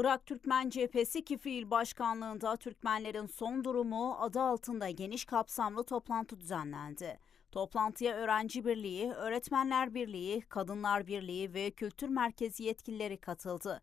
Irak Türkmen Cephesi Kifri İl Başkanlığı'nda Türkmenlerin son durumu adı altında geniş kapsamlı toplantı düzenlendi. Toplantıya Öğrenci Birliği, Öğretmenler Birliği, Kadınlar Birliği ve Kültür Merkezi yetkilileri katıldı.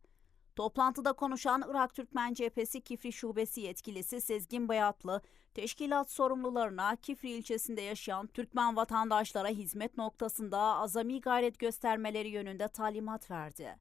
Toplantıda konuşan Irak Türkmen Cephesi Kifri Şubesi yetkilisi Sezgin Bayatlı, teşkilat sorumlularına Kifri ilçesinde yaşayan Türkmen vatandaşlara hizmet noktasında azami gayret göstermeleri yönünde talimat verdi.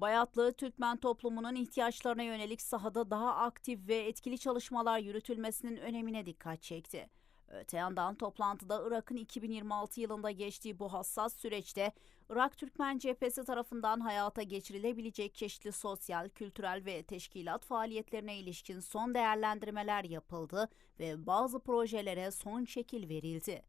Bayatlı, Türkmen toplumunun ihtiyaçlarına yönelik sahada daha aktif ve etkili çalışmalar yürütülmesinin önemine dikkat çekti. Öte yandan toplantıda Irak'ın 2026 yılında geçtiği bu hassas süreçte Irak Türkmen Cephesi tarafından hayata geçirilebilecek çeşitli sosyal, kültürel ve teşkilat faaliyetlerine ilişkin son değerlendirmeler yapıldı ve bazı projelere son şekil verildi.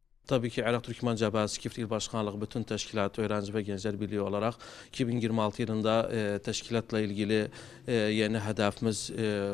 Tabii ki Irak Türkmen Cəbhəsi Kifr İl Başkanlığı bütün teşkilat, öğrenci ve gençler birliği olarak 2026 yılında e, teşkilatla ilgili e, yeni hedefimiz e,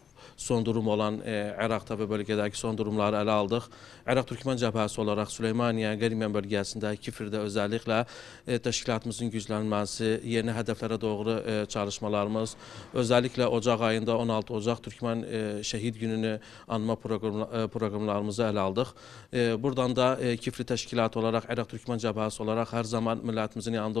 son durum olan e, Irak'ta ve bölgedeki son durumları ele aldık. Irak Türkmen Cəbhəsi olarak Süleymaniye, Gerimiyan bölgesinde, Kifr'de özellikle e, teşkilatımızın güçlenmesi, yeni hedeflere doğru e, çalışmalarımız, özellikle Ocak ayında 16 Ocak Türkmen e, Şehit Günü'nü anma program, e, programlarımızı ele aldık. E, buradan da e, Kifri Teşkilatı olarak, Irak Türkmen Cəbhəsi olarak her zaman milletimizin yanında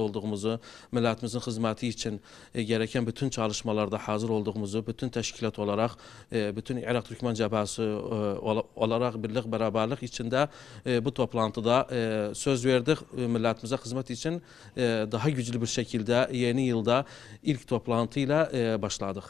olduğumuzu, milletimizin hizmeti için e, gereken bütün çalışmalarda hazır olduğumuzu, bütün teşkilat olarak, bütün Irak Türkmen Cəbhəsi e, ola- olarak birlik, beraberlik içinde e, bu toplantıda e, söz verdik e, milletimize hizmet için e, daha güçlü bir şekilde yeni yılda ilk toplantıyla e, başladık.